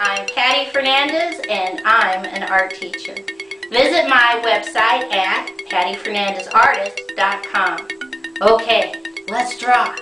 I'm Patty Fernandez and I'm an art teacher. Visit my website at pattyfernandezartist.com. Okay, let's draw.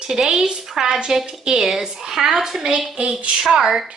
Today's project is how to make a chart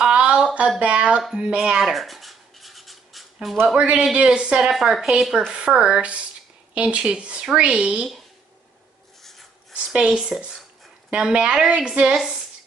all about matter. And what we're going to do is set up our paper first into three spaces. Now matter exists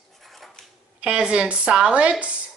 as in solids,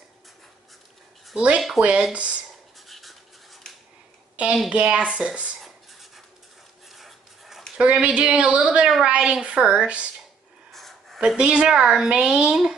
liquids, and gases. So we're going to be doing a little bit of writing first, but these are our main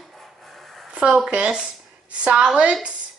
focus, solids,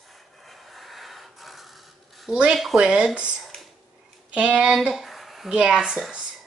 liquids, and gases.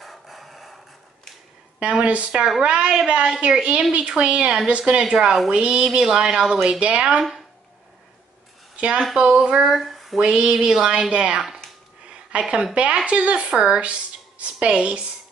Now I'm going to start right about here in between and I'm just going to draw a wavy line all the way down. Jump over, wavy line down. I come back to the first space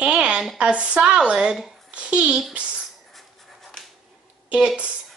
and a solid keeps its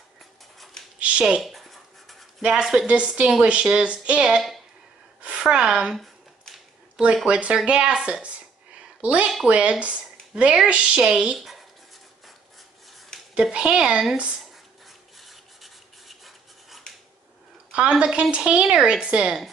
shape. That's what distinguishes it from liquids or gases. Liquids, their shape depends on the container it's in.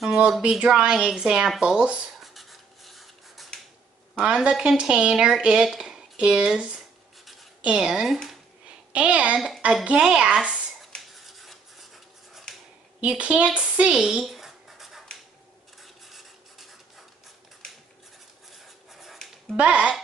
And we'll be drawing examples on the container it is in and a gas you can't see but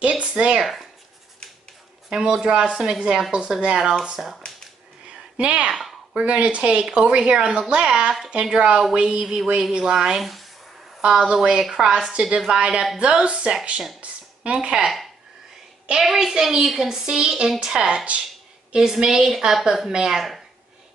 it's there and we'll draw some examples of that also now we're going to take over here on the left and draw a wavy wavy line all the way across to divide up those sections. Okay. Everything you can see and touch is made up of matter.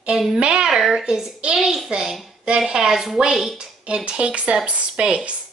And matter is anything that has weight and takes up space.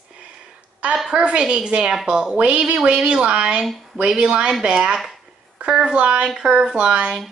A perfect example, wavy, wavy line, wavy line back, curve line, curve line,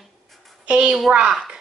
a rock.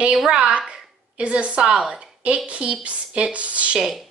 A rock is a solid. It keeps its shape.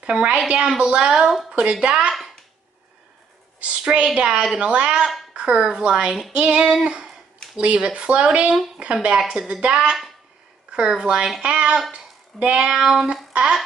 Come right down below, put a dot, straight diagonal out, curve line in, leave it floating, come back to the dot, curve line out, down, up,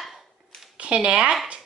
connect,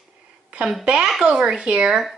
come back over here,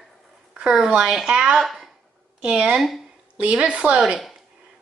curve line out, in, leave it floating.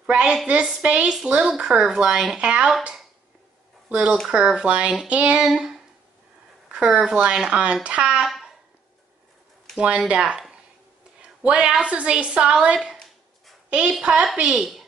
Right at this space, little curve line out, little curve line in, curve line on top, one dot. What else is a solid? A puppy.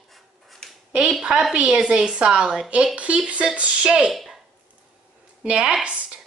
A puppy is a solid. It keeps its shape. Next,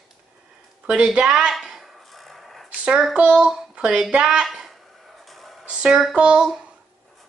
put a dot, circle, put a dot, circle,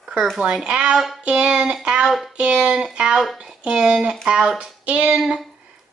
curve line out, in, out, in, out, in, out, in,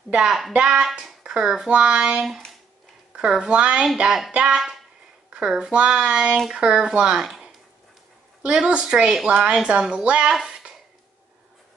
dot, dot, curve line, curve line, dot, dot, curve line, curve line. Little straight lines on the left,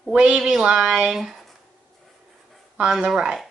wavy line on the right.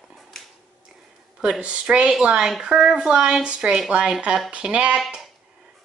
Put a straight line, curve line, straight line up, connect,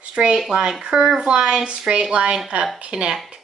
straight line, curve line, straight line, up, connect.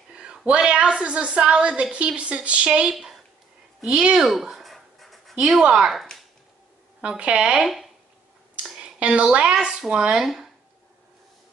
What else is a solid that keeps its shape? You. You are. Okay? And the last one,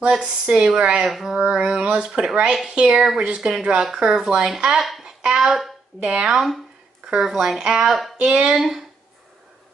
let's see where I have room. Let's put it right here. We're just going to draw a curve line up, out, down, curve line out, in,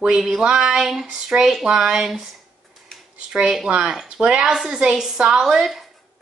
wavy line, straight lines, straight lines. What else is a solid?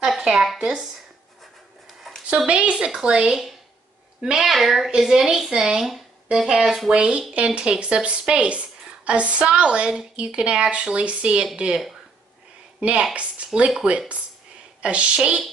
A cactus. So basically, matter is anything that has weight and takes up space. A solid, you can actually see it do. Next, liquids. A shape,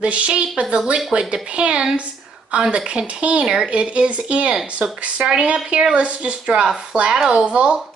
the shape of the liquid depends on the container it is in. So starting up here, let's just draw a flat oval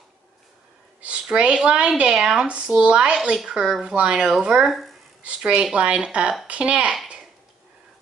straight line down, slightly curved line over, straight line up, connect.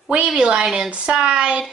Wavy line inside.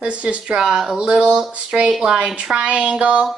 Let's just draw a little straight line triangle.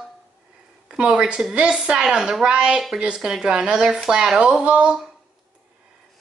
Come over to this side on the right. We're just going to draw another flat oval.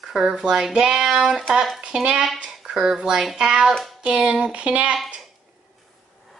Curve line down, up, connect. Curve line out, in, connect.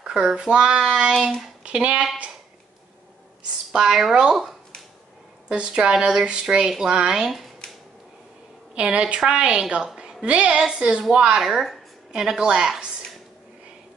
Curve line, connect. Spiral. Let's draw another straight line. And a triangle. This is water in a glass.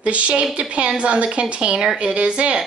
The shape depends on the container it is in.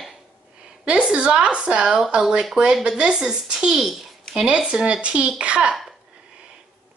This is also a liquid, but this is tea, and it's in a tea cup.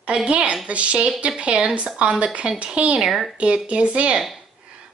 Again, the shape depends on the container it is in.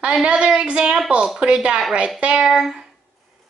Another example, put a dot right there,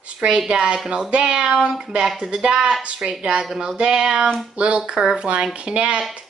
straight diagonal down, come back to the dot, straight diagonal down, little curved line connect,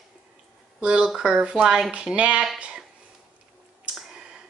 little curved line connect,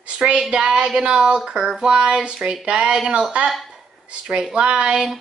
straight diagonal, curved line, straight diagonal up, straight line,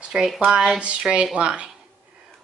straight line, straight line.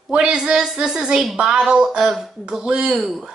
What is this? This is a bottle of glue.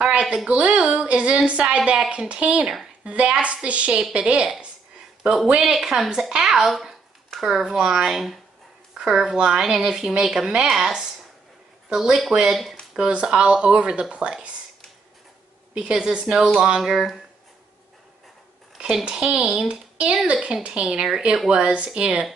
All right, the glue is inside that container. That's the shape it is. But when it comes out, curve line, curve line, and if you make a mess, the liquid goes all over the place because it's no longer contained in the container it was in.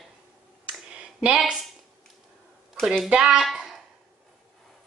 Next, put a dot,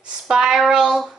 spiral,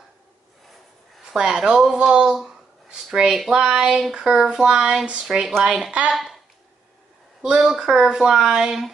flat oval, straight line, curve line, straight line up, little curve line,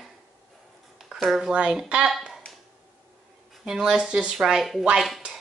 curve line up, and let's just write white.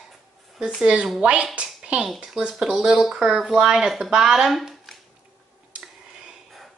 This is white paint. Let's put a little curved line at the bottom.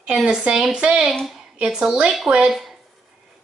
And the same thing, it's a liquid,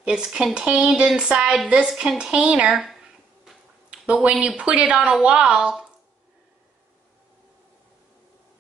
it's contained inside this container, but when you put it on a wall,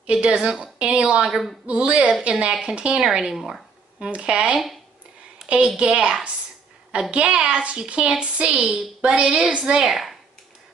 it doesn't any longer live in that container anymore. Okay? A gas. A gas you can't see, but it is there.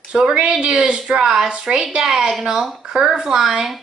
So what we're going to do is draw a straight diagonal, curved line,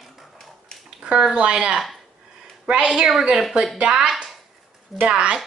curved line up. Right here we're going to put dot, dot,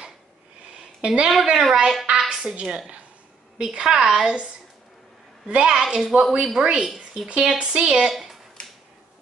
and then we're going to write oxygen because that is what we breathe. You can't see it,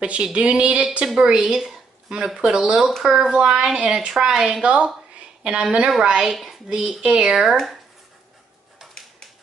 but you do need it to breathe. I'm going to put a little curved line in a triangle, and I'm going to write the air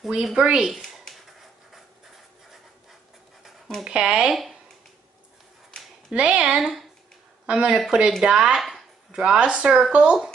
we breathe. Okay? Then I'm going to put a dot, draw a circle,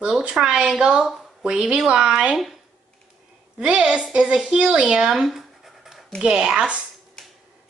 little triangle, wavy line. This is a helium gas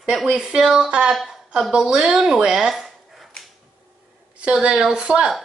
that we fill up a balloon with so that it'll float.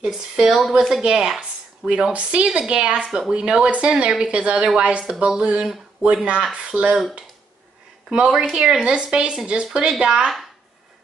It's filled with a gas. We don't see the gas, but we know it's in there because otherwise the balloon would not float. Come over here in this space and just put a dot,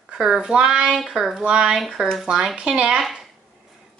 curve line, curve line, curve line, connect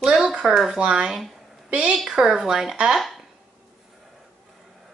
little curve line, big curve line up,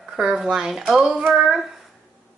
curve line over,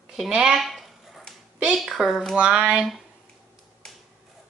connect, big curve line,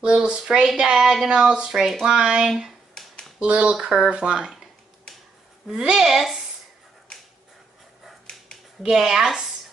little straight diagonal, straight line, little curve line. This gas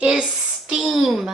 is steam.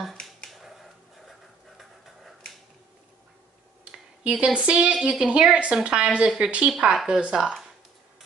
You can see it, you can hear it sometimes if your teapot goes off.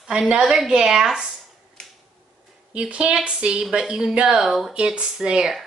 Another gas you can't see, but you know it's there.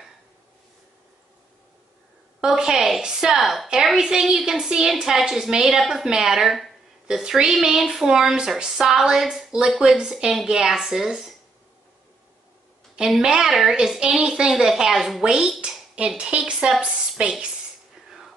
Okay, so everything you can see and touch is made up of matter. The three main forms are solids, liquids, and gases. And matter is anything that has weight and takes up space.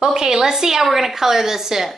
Okay, let's see how we're to color this in.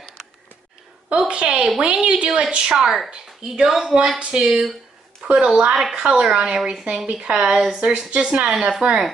Okay, when you do a chart, you don't want to put a lot of color on everything because there's just not enough room.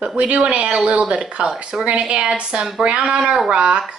But we do want to add a little bit of color. So we're going to add some brown on our rock,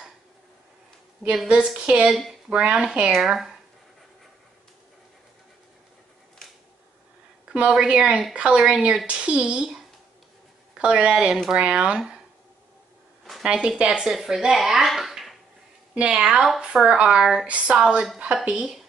Give this kid brown hair. Come over here and color in your tea. Color that in brown. And I think that's it for that. Now for our solid puppy,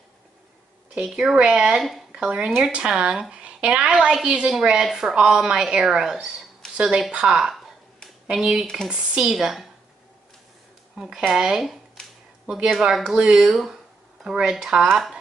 take your red, color in your tongue. And I like using red for all my arrows so they pop and you can see them. Okay, we'll give our glue a red top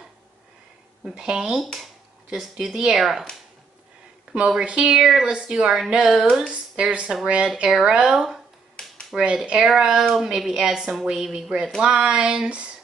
and paint. Just do the arrow. Come over here, let's do our nose. There's a red arrow red arrow, maybe add some wavy red lines.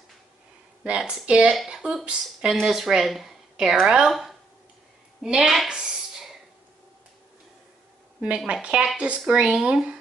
That's it. Oops, and this red arrow. Next, make my cactus green.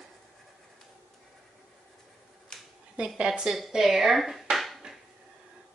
I think that's it there.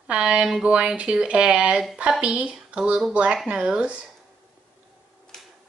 I'm going to add Puppy a little black nose.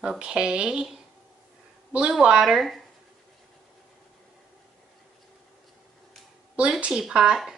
Okay. Blue water. Blue teapot,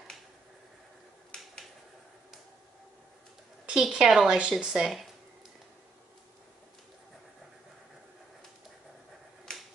tea kettle I should say,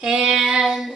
and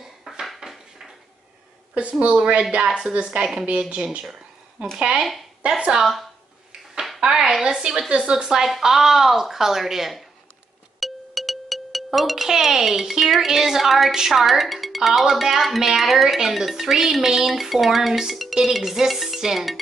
put some little red dots so this guy can be a ginger. Okay, that's all. All right, let's see what this looks like all colored in. Okay, here is our chart all about matter and the three main forms it exists in.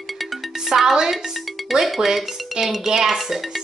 Solids, liquids, and gases.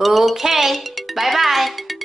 Okay, bye-bye.